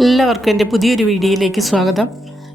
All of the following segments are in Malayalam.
എല്ലാവർക്കും എന്റെ പുതിയൊരു വീഡിയോയിലേക്ക് സ്വാഗതം.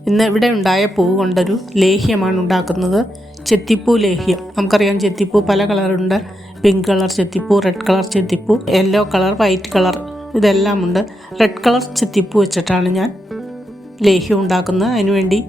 ഇന്ന് ഇവിടെ ഉണ്ടായ പൂ കൊണ്ടൊരു ലേഹ്യമാണ് ഉണ്ടാക്കുന്നത്. ചെത്തിപ്പൂ ലേഹ്യം. നമുക്കറിയാം ചെത്തിപ്പൂ പല കളറുണ്ട്. പിങ്ക് കളർ ചെത്തിപ്പൂ റെഡ് കളർ ചെത്തിപ്പൂ യെല്ലോ കളർ വൈറ്റ് കളർ ഇതെല്ലാം ഉണ്ട് റെഡ് കളർ ചെത്തിപ്പൂ വെച്ചിട്ടാണ് ഞാൻ ലേഹ്യം ഉണ്ടാക്കുന്നത്. അതിനുവേണ്ടി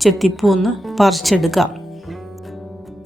ചെത്തിപ്പൂ ഒന്ന് പറിച്ചെടുക്കാം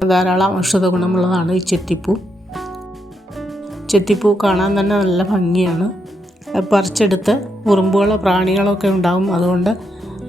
ധാരാളം ഔഷധ ഗുണമുള്ളതാണ് ഈ ചെത്തിപ്പൂ. ചെത്തിപ്പൂ കാണാൻ തന്നെ നല്ല ഭംഗിയാണ്. പറിച്ചെടുത്ത് ഉറുമ്പുകളോ പ്രാണികളോ ഒക്കെ ഉണ്ടാകും അതുകൊണ്ട്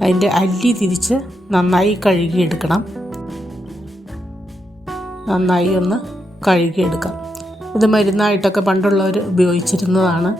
അതിന്റെ അല്ലി തിരിച്ച് നന്നായി കഴുകിയെടുക്കണം. നന്നായി ഒന്ന് കഴുകിയെടുക്കാം. ഇത് മരുന്നായിട്ടൊക്കെ പണ്ടുള്ളവർ ഉപയോഗിച്ചിരുന്നതാണ്.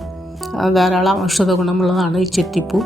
ധാരാളം ഔഷധ ഗുണമുള്ളതാണ് ഈ ചെത്തിപ്പൂ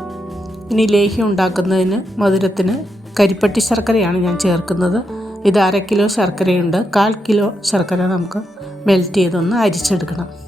ഇനി ലേഹ്യം ഉണ്ടാക്കുന്നതിന് മധുരത്തിന് കരിപ്പട്ടി ശർക്കരയാണ് ഞാൻ ചേർക്കുന്നത്. ഇത് അര കിലോ ശർക്കരയുണ്ട്. കാൽ കിലോ ശർക്കര നമുക്ക് മെൽറ്റ് ചെയ്തൊന്ന് അരിച്ചെടുക്കണം.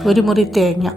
ഒരു മുറി തേങ്ങ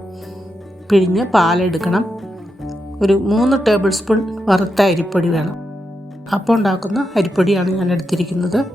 പിഴിഞ്ഞ് പാലെടുക്കണം. ഒരു മൂന്ന് ടേബിൾ സ്പൂൺ വറുത്ത അരിപ്പൊടി വേണം. അപ്പം ഉണ്ടാക്കുന്ന അരിപ്പൊടിയാണ് ഞാൻ എടുത്തിരിക്കുന്നത്.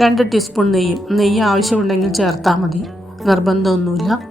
രണ്ട് ടീസ്പൂൺ നെയ്യും. നെയ്യ് ആവശ്യമുണ്ടെങ്കിൽ ചേർത്താൽ മതി. നിർബന്ധമൊന്നുമില്ല.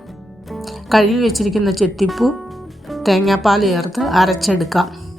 കഴുകി വെച്ചിരിക്കുന്ന ചെത്തിപ്പൂ തേങ്ങാപ്പാൽ ചേർത്ത് അരച്ചെടുക്കാം.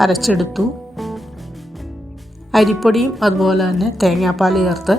അരച്ചെടുത്തു. അരിപ്പൊടിയും അതുപോലെ തന്നെ തേങ്ങാപ്പാൽ ചേർത്ത്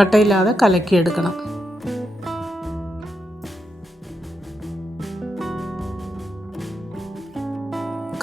കട്ടയില്ലാതെ കലക്കിയെടുക്കണം.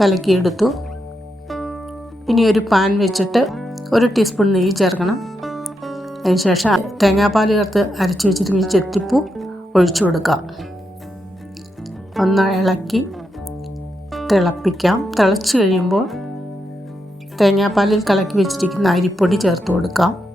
കലക്കിയെടുത്തു. ഇനി ഒരു പാൻ വെച്ചിട്ട് ഒരു ടീസ്പൂൺ നെയ്യ് ചേർക്കണം. അതിനുശേഷം തേങ്ങാപ്പാൽ ചേർത്ത് അരച്ച് വെച്ചിരുന്ന ചെത്തിപ്പൂ ഒഴിച്ചു കൊടുക്കാം ഒന്ന് ഇളക്കി തിളപ്പിക്കാം. തിളച്ച് കഴിയുമ്പോൾ തേങ്ങാപ്പാലിൽ കലക്കി വെച്ചിരിക്കുന്ന അരിപ്പൊടി ചേർത്ത് കൊടുക്കാം.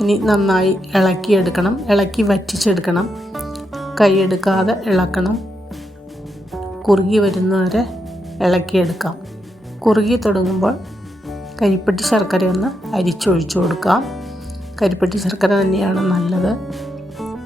ഇനി നന്നായി ഇളക്കി എടുക്കണം ഇളക്കി വറ്റിച്ചെടുക്കണം. കൈയെടുക്കാതെ ഇളക്കണം. കുറുകി വരുന്നവരെ ഇളക്കിയെടുക്കാം. കുറുകി തുടങ്ങുമ്പോൾ കരിപ്പെട്ടി ശർക്കര ഒന്ന് അരിച്ചൊഴിച്ചു കൊടുക്കാം. കരിപ്പെട്ടി ശർക്കര തന്നെയാണ് നല്ലത്.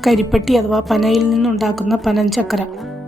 കരിപ്പട്ടി അഥവാ പനയിൽ നിന്നുണ്ടാക്കുന്ന പനഞ്ചക്കര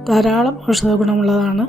ധാരാളം ഔഷധ ഗുണമുള്ളതാണ്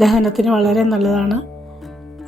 ദഹനത്തിന് വളരെ നല്ലതാണ്.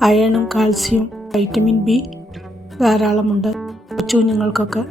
അയണും കാൽസ്യവും വൈറ്റമിൻ ബി ധാരാളമുണ്ട്. കൊച്ചുകുഞ്ഞുങ്ങൾക്കൊക്കെ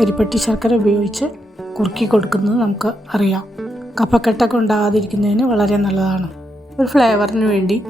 കരിപ്പട്ടി ശർക്കര ഉപയോഗിച്ച് കുറുക്കി കൊടുക്കുന്നത് നമുക്ക് അറിയാം. കഫക്കെട്ടൊക്കെ ഉണ്ടാകാതിരിക്കുന്നതിന് വളരെ നല്ലതാണ്. ഒരു ഫ്ലേവറിന് വേണ്ടി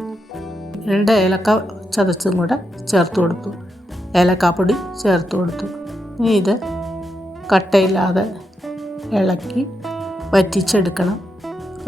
രണ്ട് ഏലക്ക ചതച്ചും കൂടെ ചേർത്ത് കൊടുത്തു. ഏലക്കാപ്പൊടി ചേർത്ത് കൊടുത്തു. ഇനി ഇത് കട്ടയില്ലാതെ ഇളക്കി വറ്റിച്ചെടുക്കണം.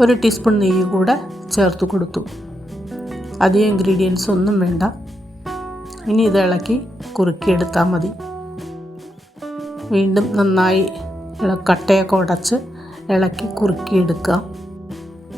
ഒരു ടീസ്പൂൺ നെയ്യ് കൂടെ ചേർത്ത് കൊടുത്തു. അധികം ഇൻഗ്രീഡിയൻസ് ഒന്നും വേണ്ട. ഇനി ഇത് ഇളക്കി കുറുക്കിയെടുത്താൽ മതി. വീണ്ടും നന്നായി കട്ടയൊക്കെ ഉടച്ച് ഇളക്കി കുറുക്കിയെടുക്കുക.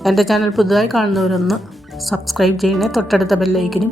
എന്റെ ചാനൽ പുതുതായി കാണുന്നവരൊന്ന് സബ്സ്ക്രൈബ് ചെയ്യണേ. തൊട്ടടുത്ത ബെല്ലൈക്കനും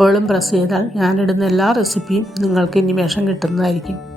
ഓളും പ്രസ് ചെയ്താൽ ഞാനിടുന്ന എല്ലാ റെസിപ്പിയും നിങ്ങൾക്ക് ഇനിമേഷം കിട്ടുന്നതായിരിക്കും.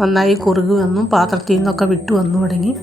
നന്നായി കുറുകി വന്നും പാത്രത്തിൽ നിന്നൊക്കെ വിട്ടു വന്നു തുടങ്ങി.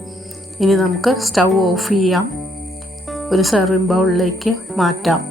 ഇനി നമുക്ക് സ്റ്റൗ ഓഫ് ചെയ്യാം. ഒരു സെർവിങ് ബൗളിലേക്ക് മാറ്റാം.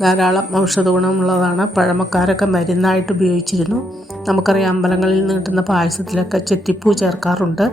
ധാരാളം ഔഷധ ഗുണമുള്ളതാണ്. പഴമക്കാരൊക്കെ മരുന്നായിട്ട് ഉപയോഗിച്ചിരുന്നു. നമുക്കറിയാം അമ്പലങ്ങളിൽ നിന്ന് കിട്ടുന്ന പായസത്തിലൊക്കെ ചെത്തിപ്പൂ ചേർക്കാറുണ്ട്.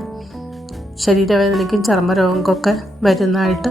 ശരീരവേദനയ്ക്കും ചർമ്മരോഗങ്ങൾക്കൊക്കെ മരുന്നായിട്ട്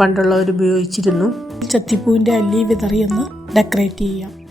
പണ്ടുള്ളവർ ഉപയോഗിച്ചിരുന്നു. ചെത്തിപ്പൂവിന്റെ അല്ലി വിതറിയൊന്ന് ഡെക്കറേറ്റ് ചെയ്യാം.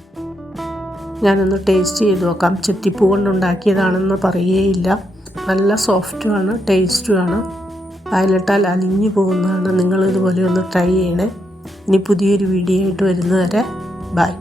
ഞാനൊന്ന് ടേസ്റ്റ് ചെയ്ത് നോക്കാം. ചെത്തിപ്പൂ കൊണ്ടുണ്ടാക്കിയതാണെന്ന് പറയുകയില്ല. നല്ല സോഫ്റ്റുമാണ് ടേസ്റ്റുമാണ് അതിലിട്ടാൽ അലിഞ്ഞു പോകുന്നതാണ്. നിങ്ങളിതുപോലെ ഒന്ന് ട്രൈ ചെയ്യണേ. ഇനി പുതിയൊരു വീഡിയോ ആയിട്ട് വരുന്നവരെ ബൈ